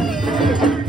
Thank